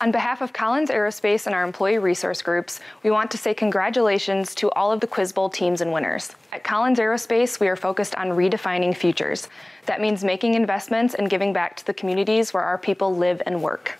On behalf of Collins Aerospace and our employee resource groups, we want to say congratulations to all of the Quiz Bowl teams and winners. At Collins Aerospace, we are focused on redefining futures. That means making investments and giving back to the communities where our people live and work.